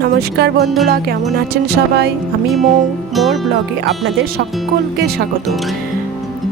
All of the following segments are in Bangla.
নমস্কার বন্ধুরা, কেমন আছেন সবাই? আমি মৌ, মোর ব্লগে আপনাদের সকলকে স্বাগত।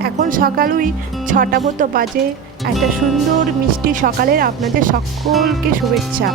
এখন সকাল ওই ছটা মতো বাজে। একটা সুন্দর মিষ্টি সকালের আপনাদের সকলকে শুভেচ্ছা।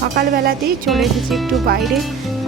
সকালবেলাতেই চলে এসেছি একটু বাইরে।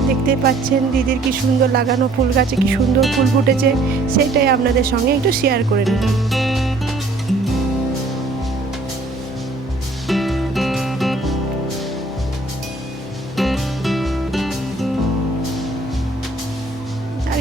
দেখতে পাচ্ছেন দিদির কি সুন্দর লাগানো ফুল গাছে কি সুন্দর ফুল ফুটেছে, সেটাই আপনাদের সঙ্গে একটু শেয়ার করে নিলাম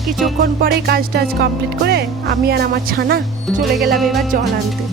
কিছুক্ষণ পরে কাজ টাজ কমপ্লিট করে আমি আর আমার ছানা চলে গেলাম এবার জল আনতে।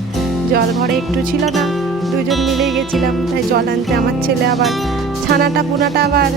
জল ঘরে একটু ছিল না, দুজন মিলে গেছিলাম, তাই জল আনতে আমার ছেলে আবার, ছানাটা পোনাটা আবার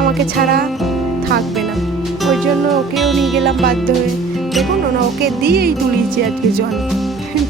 আমাকে ছাড়া থাকবে না। ওই জন্য ওকেও নিয়ে গেলাম বাধ্য হয়ে। দেখুন না ওকে দিয়েই তুলিয়েছি আজকে জল।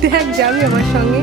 দেখ, যাবে আমার সঙ্গে।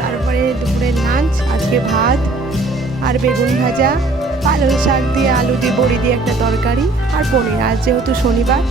তারপরে দুপুরের লাঞ্চ আজকে ভাত আর বেগুন ভাজা। পালং শাক দিয়ে, আলু দিয়ে, বড়ি দিয়ে একটা তরকারি আর পনির। আর যেহেতু শনিবার,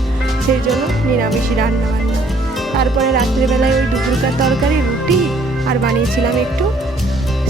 সেই জন্য নিরামিষই রান্না বান্না। তারপরে রাত্রিবেলায় ওই দুপুরকার তরকারি, রুটি আর বানিয়েছিলাম একটু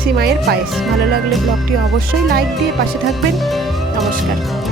সিমাইয়ের পায়েস। ভালো লাগলে ব্লগটি অবশ্যই লাইক দিয়ে পাশে থাকবেন। নমস্কার।